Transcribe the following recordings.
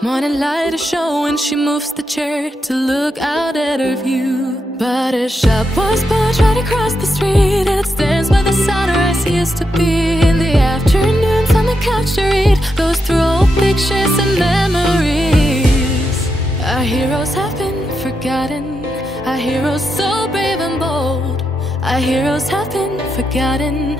Morning light is showing, she moves the chair to look out at her view. But a shop was built right across the street, and it stands where the sunrise used to be. In the afternoons on the couch to read, goes through old pictures and memories. Our heroes have been forgotten, our heroes so brave and bold. Our heroes have been forgotten,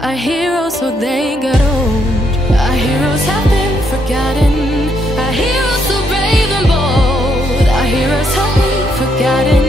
our heroes so they got old. Our heroes have been forgotten, heroes so brave and bold. Our heroes have been forgotten,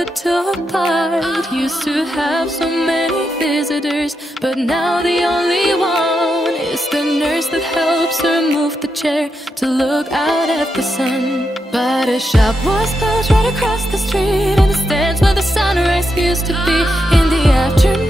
the two apart. Used to have so many visitors, but now the only one is the nurse that helps her move the chair to look out at the sun. But a shop was built right across the street, and it stands where the sunrise used to be. In the afternoons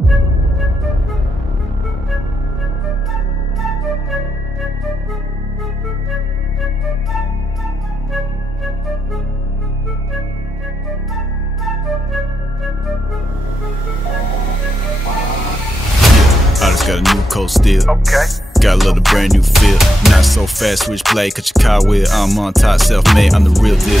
A new coat steel. Okay. Got a little brand new feel. Not so fast, switchblade, cut your car wheel. I'm on top, self made, I'm the real deal.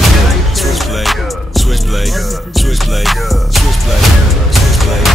Switchblade, switchblade, switchblade, switchblade, switchblade,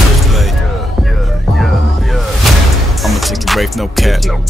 switchblade. I'ma take a rave, no cap. No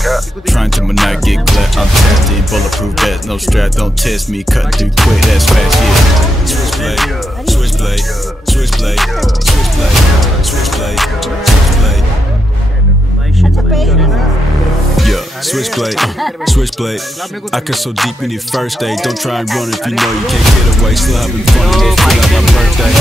Trying to night get clapped. I'm in, bulletproof vest, no strap. Don't test me, cut through quick, that's fast, yeah. Switchblade, switchblade, switchblade, switchblade, switchblade, switchblade. Yeah, switchblade, switchblade. I can so deep in your first day. Don't try and run if you know you can't get away. Still having fun and it feel like my birthday.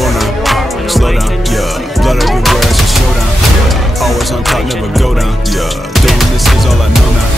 Wanna slow down, yeah. Blood everywhere, it's a showdown. Yeah. Always on top, never go down. Yeah, doing this is all I know now.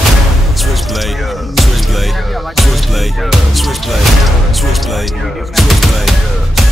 Switchblade, switchblade, switchblade, switchblade, switchblade, switchblade. Switchblade.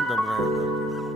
так добра.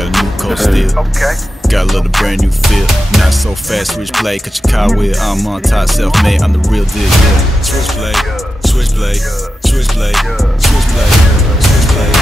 Got a new coat still. Okay. Got a little brand new feel. Not so fast, switchblade, cut your car with. I'm on top, self made, I'm the real deal, yeah. Switchblade, switchblade, switchblade, switchblade, switchblade,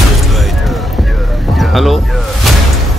switchblade. Hello.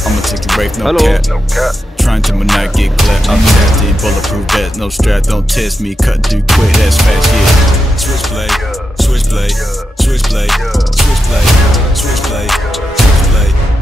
I'ma take a break, no Hello. cap. No cap. Trying to my night get clapped. I'm tapped in, bulletproof vest, no strap, don't test me. Cut through quick, that's fast, yeah. Switchblade, switchblade, switchblade, switchblade, switchblade, switchblade.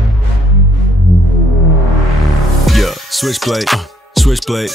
Switchblade, uh, switchblade.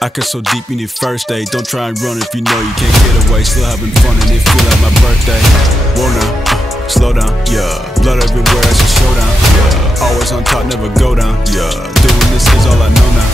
I cut so deep you need first aid. Don't try and run if you know you can't get away. Still having fun and it feel like my birthday. Wanna uh, slow down, yeah. Blood everywhere, it's a showdown, yeah. Always on top, never go down, yeah. Doing this is all I know now.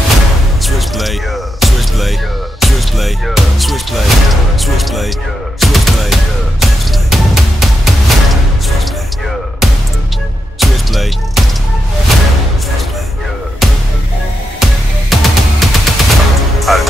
Switchblade, switchblade, switchblade, switchblade, switchblade, switchblade, switchblade, switchblade. Coat.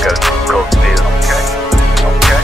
Okay.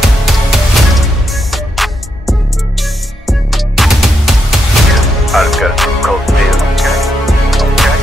Okay. Coat steel. Okay. Okay.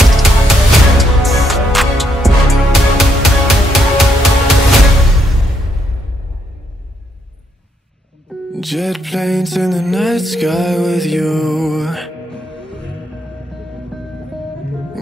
Jet planes in the night sky with you.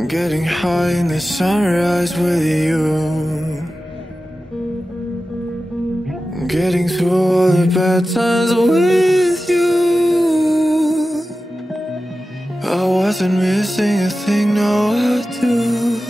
Getting high in the sunrise with you. Getting through all the bad times with you. I wasn't missing a thing, no, I do.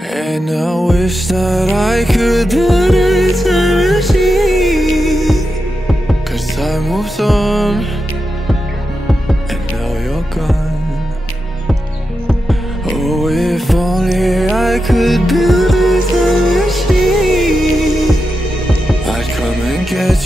And I wish that I could build a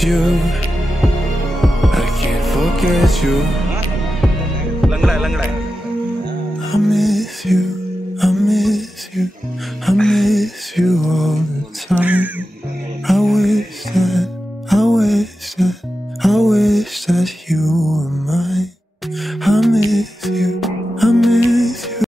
you. I can't forget you.